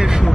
fait chaud.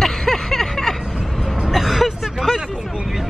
c'est comme ça qu'on conduit.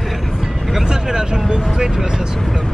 Et comme ça, j'ai la jambe au frais, tu vois, ça souffle un peu.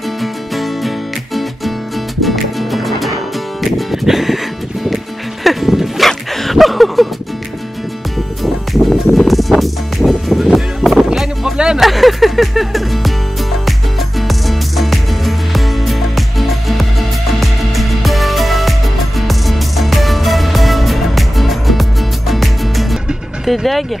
T'es deg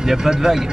Il n'y a pas de vague.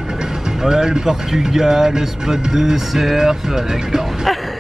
Ouais, le Portugal, le spot de surf, d'accord.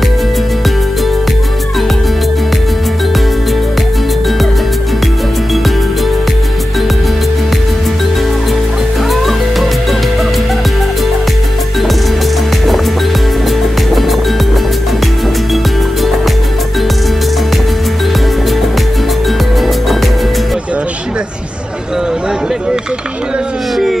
Un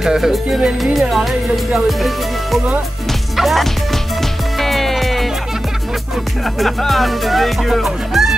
perché bellina la lei lo dobbiamo vedere di come Grazie, eh? eh. thank you.